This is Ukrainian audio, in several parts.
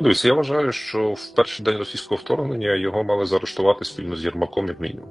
Дивіться, я вважаю, що в перший день російського вторгнення його мали заарештувати спільно з Єрмаком, як мінімум.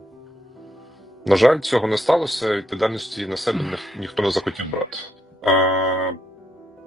На жаль, цього не сталося, відповідальності на себе ні- ніхто не захотів брати. А,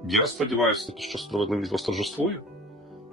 я сподіваюся, що справедливість восторжествує,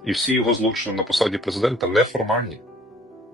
і всі його злочини на посаді президента не формальні,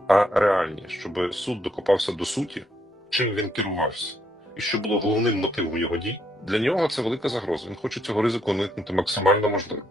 а реальні, щоб суд докопався до суті, чим він керувався, і що було головним мотивом його дій. Для нього це велика загроза. Він хоче цього ризику уникнути максимально можливо.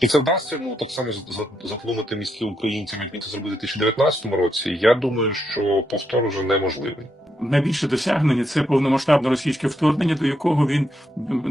І це вдасться йому так само за- за- затлумити мізки українцям, як він це зробив у 2019 році. Я думаю, що повтор вже неможливий. найбільше досягнення це повномасштабне російське вторгнення, до якого він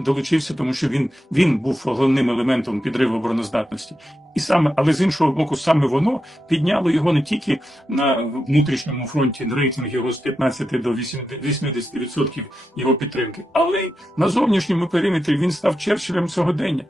долучився, тому що він, він був головним елементом підриву обороноздатності. І саме, але з іншого боку, саме воно підняло його не тільки на внутрішньому фронті рейтинг його з 15 до 80 80% його підтримки, але й на зовнішньому периметрі він став Черчиллем сьогодення.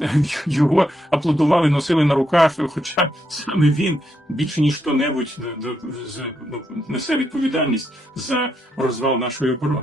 Його аплодували, носили на руках, хоча саме він більше ніж хто-небудь е, ну, несе відповідальність за розвал нашої оборони.